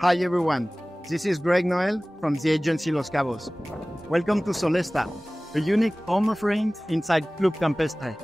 Hi everyone, this is Greg Noel from the agency Los Cabos. Welcome to Solesta, a unique home offering inside Club Campestre.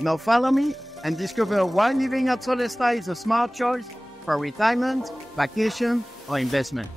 Now follow me and discover why living at Solesta is a smart choice for retirement, vacation, or investment.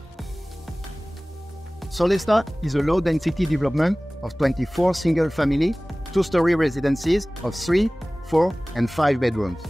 Solesta is a low density development of 24 single family, two story residences of 3, 4, and 5 bedrooms.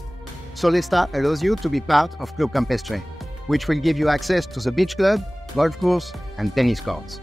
Solesta allows you to be part of Club Campestre which will give you access to the beach club, golf course, and tennis courts.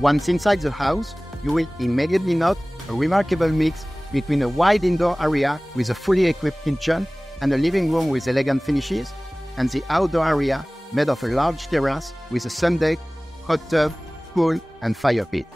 Once inside the house, you will immediately note a remarkable mix between a wide indoor area with a fully equipped kitchen and a living room with elegant finishes, and the outdoor area made of a large terrace with a sun deck, hot tub, pool, and fire pit.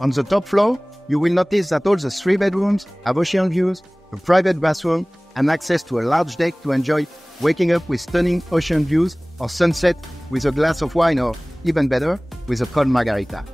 On the top floor, you will notice that all the three bedrooms have ocean views, a private bathroom, and access to a large deck to enjoy waking up with stunning ocean views or sunset with a glass of wine or, even better, with a cold margarita.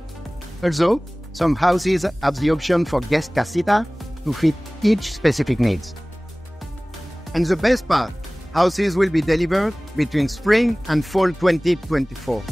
Also, some houses have the option for guest casita to fit each specific needs. And the best part, houses will be delivered between spring and fall 2024.